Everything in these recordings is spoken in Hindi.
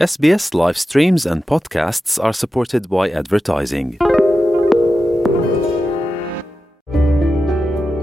SBS live streams and podcasts are supported by advertising.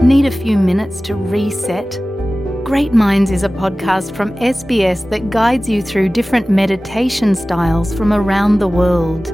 Need a few minutes to reset? Great Minds is a podcast from SBS that guides you through different meditation styles from around the world.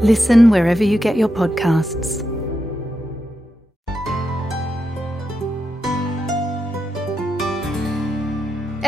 Listen wherever you get your podcasts.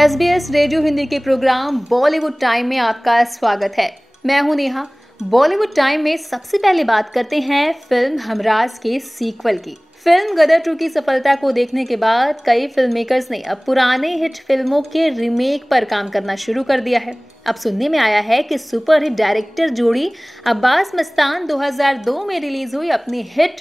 S B S radio Hindi के प्रोग्राम बॉलीवुड टाइम में आपका स्वागत है। मैं हूँ नेहा। बॉलीवुड टाइम में सबसे पहले बात करते हैं फ़िल्म हमराज के सीक्वल की। फ़िल्म गदर टू की सफलता को देखने के बाद कई फ़िल्म मेकर्स ने अब पुराने हिट फ़िल्मों के रीमेक पर काम करना शुरू कर दिया है। अब सुनने में आया है कि सुपर हिट डायरेक्टर जोड़ी अब्बास मस्तान 2002 में रिलीज़ हुई अपनी हिट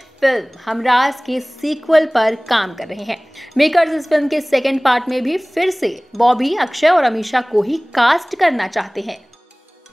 फ़िल्म हमराज के सीक्वल पर काम कर रहे हैं। मेकर्स इस फ़िल्म के सेकेंड पार्ट में भी फिर से बॉबी अक्षय और अमीषा को ही कास्ट करना चाहते हैं।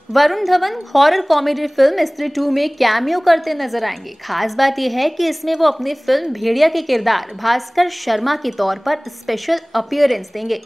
Varun Dhawan horror comedy film Stree two में कैमियो करते नज़र आएँगे। खास बात यह है कि इसमें वो अपनी फ़िल्म भेड़िया के किरदार, भास्कर शर्मा के तौर पर स्पेशल अपीयरेंस देंगे।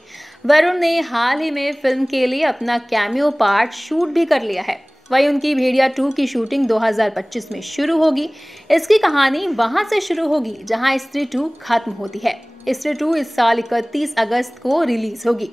वरुण ने हाल ही में फ़िल्म के लिए अपना कैमियो पार्ट शूट भी कर लिया है। वही उनकी भेड़िया टू की शूटिंग 2025 में शुरू होगी। इसकी कहानी वहाँ से शुरू होगी, जहाँ स्त्री टू खत्म होती है। स्त्री टू इस साल इकतीस अगस्त को रिलीज़ होगी।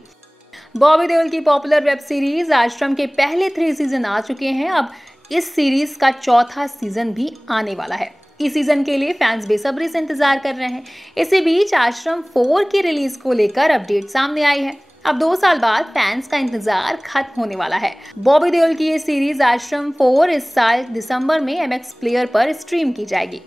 बॉबी देओल की पॉपुलर वेब सीरीज़ आश्रम के पहले थ्री सीज़न आ चुके हैं। अब इस सीरीज़ का चौथा सीज़न भी आने वाला है। इस सीज़न के लिए फैंस बेसब्री से इंतज़ार कर रहे हैं। इसी बीच आश्रम फोर की रिलीज़ को लेकर अपडेट सामने आई है। अब दो साल बाद फैंस का इंतज़ार खत्म होने वाला है। बॉबी देओल की ये सीरीज़ आश्रम फोर इस साल दिसंबर में MX प्लेयर पर स्ट्रीम की जाएगी।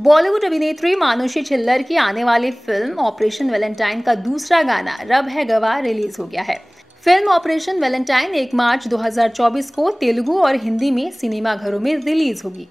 बॉलीवुड अभिनेत्री मानुषी छिल्लर की आने वाली फ़िल्म ऑपरेशन वेलेंटाइन का दूसरा गाना, रब है गवा रिलीज़ हो गया है। फ़िल्म ऑपरेशन वेलेंटाइन 1 मार्च 2024 को तेलुगु और हिंदी में सिनेमा घरों में रिलीज़ होगी।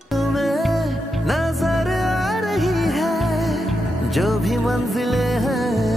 जो भी मंजिलें हैं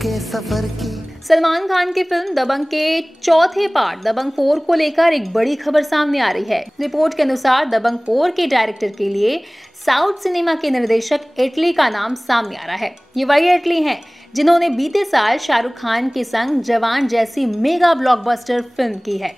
के सफ़र की। सलमान खान की फ़िल्म दबंग के चौथे पार्ट, दबंग फोर को लेकर एक बड़ी खबर सामने आ रही है। रिपोर्ट के अनुसार दबंग फोर के डायरेक्टर के लिए साउथ सिनेमा के निर्देशक इटली का नाम सामने आ रहा है। ये वही इटली हैं जिन्होंने बीते साल शाहरुख खान के संग जवान जैसी मेगा ब्लॉकबस्टर फ़िल्म की है।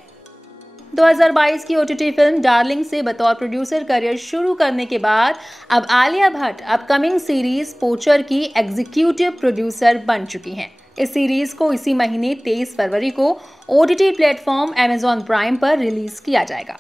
2022 की ओटीटी फ़िल्म डार्लिंग से बतौर प्रोड्यूसर करियर शुरू करने के बाद अब Alia Bhatt upcoming series Poacher की एग्जीक्यूटिव प्रोड्यूसर बन चुकी हैं। इस सीरीज़ को इसी महीने 23 फरवरी को O T platform Amazon Prime पर रिलीज़ किया जाएगा।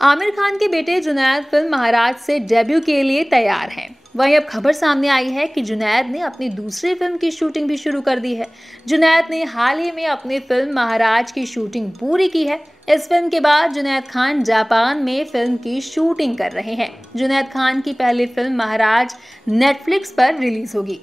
आमिर खान के बेटे जुनैद फ़िल्म महाराज से डेब्यू के लिए तैयार हैं। वहीं अब खबर सामने आई है कि जुनैद ने अपनी दूसरी फ़िल्म की शूटिंग भी शुरू कर दी है। जुनैद ने हाल ही में अपनी फ़िल्म महाराज की शूटिंग पूरी की है। इस फ़िल्म के बाद जुनैद खान जापान में फ़िल्म की शूटिंग कर रहे हैं। जुनैद खान की पहली फ़िल्म महाराज नेटफ्लिक्स पर रिलीज़ होगी।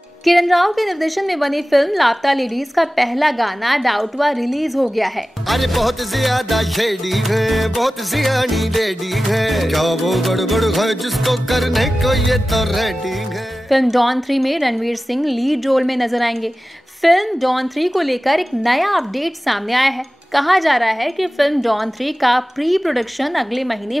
किरण राव के निर्देशन में बनी फ़िल्म लापता लेडीज़ का पहला गाना डाउटवा रिलीज़ हो गया है। अरे बहुत ज़्यादा शेडी है बहुत सियानी लेडी है। क्या वो गड़बड़ है जिसको करने को ये तो रेडी है। फ़िल्म डॉन थ्री में रणवीर सिंह लीड रोल में नज़र आएँगे। फ़िल्म डॉन थ्री को लेकर एक नया अपडेट सामने आया है। कहा जा रहा है कि फ़िल्म डॉन थ्री का प्री प्रोडक्शन अगले महीने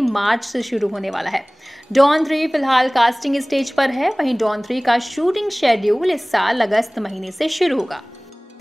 मार्च से शुरू होने वाला है। डॉन थ्री फ़िलहाल कास्टिंग स्टेज पर है। वहीं डॉन थ्री का शूटिंग शेड्यूल इस साल अगस्त महीने से शुरू होगा।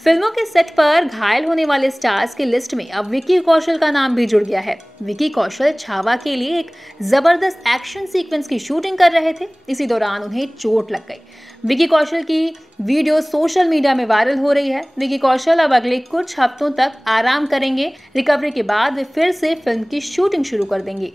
फ़िल्मों के सेट पर घायल होने वाले स्टार्स की लिस्ट में अब विकी कौशल का नाम भी जुड़ गया है। विकी कौशल छावा के लिए एक ज़बरदस्त एक्शन सीक्वेंस की शूटिंग कर रहे थे। इसी दौरान उन्हें चोट लग गई। विकी कौशल की वीडियो सोशल मीडिया में वायरल हो रही है। विकी कौशल अब अगले कुछ हफ्तों तक आराम करेंगे। रिकवरी के बाद वे फिर से फ़िल्म की शूटिंग शुरू कर देंगे।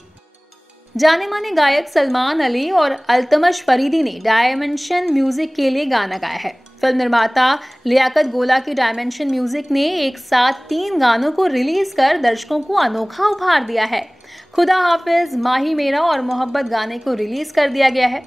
जाने माने गायक सलमान अली और अल्तमश फरीदी ने डायमेंशन म्यूज़िक के लिए गाना गाया है। फ़िल्म निर्माता लियाकत गोला की डायमेंशन म्यूज़िक ने एक साथ तीन गानों को रिलीज़ कर दर्शकों को अनोखा उपहार दिया है। खुदा हाफिज माही मेरा और मोहब्बत गाने को रिलीज़ कर दिया गया है।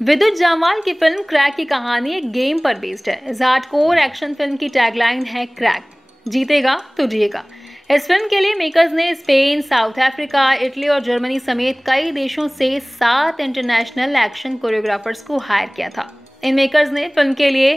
विद्युत जामाल की फ़िल्म क्रैक की कहानी एक गेम पर बेस्ड है। इस हार्डकोर एक्शन फ़िल्म की टैगलाइन है क्रैक जीतेगा तो जिएगा। इस फ़िल्म के लिए मेकर्स ने स्पेन, साउथ अफ्रीका, इटली और जर्मनी समेत कई देशों से सात इंटरनेशनल एक्शन कोरियोग्राफर्स को हायर किया था। इन मेकर्स ने फ़िल्म के लिए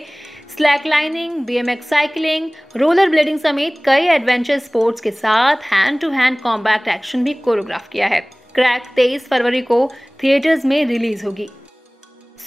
slack lining BMX cycling rollerblading समेत कई एडवेंचर स्पोर्ट्स के साथ hand to hand combat action भी कोरियोग्राफ किया है। क्रैक 23 फरवरी को थिएटर्स में रिलीज़ होगी।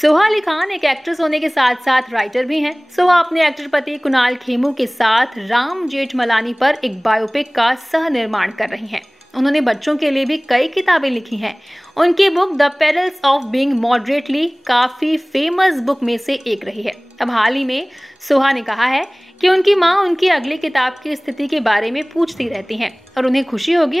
सोहा अली खान एक एक्ट्रेस होने के साथ साथ राइटर भी हैं। सोहा अपने एक्टर पति कुणाल खेमू के साथ राम जेठमलानी पर एक बायोपिक का सह निर्माण कर रही हैं। उन्होंने बच्चों के लिए भी कई किताबें लिखी हैं। उनकी book the perils of being moderately काफ़ी फ़ेमस बुक में से एक रही है। अब हाल ही में सोहा ने कहा है कि उनकी माँ उनकी अगली किताब की स्थिति के बारे में पूछती रहती हैं और उन्हें खुशी होगी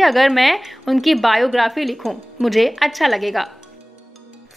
अगर मैं उनकी बायोग्राफी लिखूं। मुझे अच्छा लगेगा।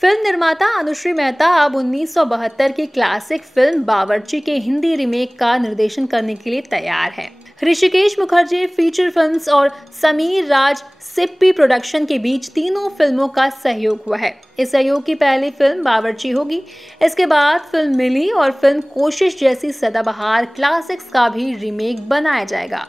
फ़िल्म निर्माता अनुश्री मेहता अब 1972 की क्लासिक फ़िल्म बावर्ची के हिंदी रिमेक का निर्देशन करने के लिए तैयार है। ऋषिकेश मुखर्जी फीचर फिल्म्स और समीर राज सिप्पी प्रोडक्शन के बीच तीनों फ़िल्मों का सहयोग हुआ है। इस सहयोग की पहली फ़िल्म बावर्ची होगी। इसके बाद फ़िल्म मिली और फ़िल्म कोशिश जैसी सदाबहार क्लासिक्स का भी रीमेक बनाया जाएगा।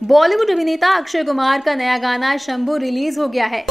बॉलीवुड अभिनेता अक्षय कुमार का नया गाना शंभू रिलीज़ हो गया है।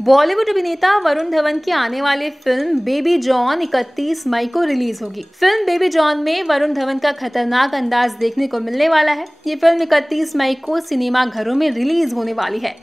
बॉलीवुड अभिनेता वरुण धवन की आने वाली फ़िल्म बेबी जॉन 31 मई को रिलीज़ होगी। फ़िल्म बेबी जॉन में वरुण धवन का खतरनाक अंदाज देखने को मिलने वाला है। ये फ़िल्म 31 मई को सिनेमा घरों में रिलीज़ होने वाली है।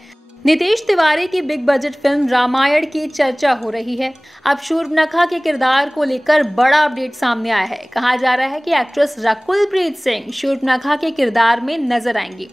नितेश तिवारी की बिग बजट फ़िल्म रामायण की चर्चा हो रही है। अब शूर्पनखा के किरदार को लेकर बड़ा अपडेट सामने आया है। कहा जा रहा है कि एक्ट्रेस रकुल प्रीत सिंह शूर्पनखा के किरदार में नज़र आएँगी।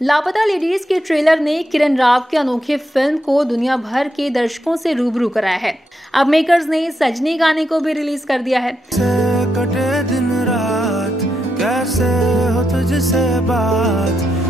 लापता लेडीज़ के ट्रेलर ने किरण राव के अनोखे फ़िल्म को दुनिया भर के दर्शकों से रूबरू कराया है। अब मेकर्स ने सजनी गाने को भी रिलीज़ कर दिया है। कटे दिन रात? कैसे हो तुझसे बात?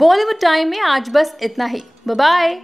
बॉलीवुड टाइम में आज बस इतना ही bye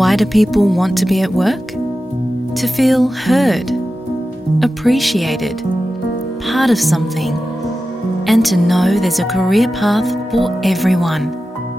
Why do people want to be at work? To feel heard, appreciated, part of something, and to know there's a career path for everyone.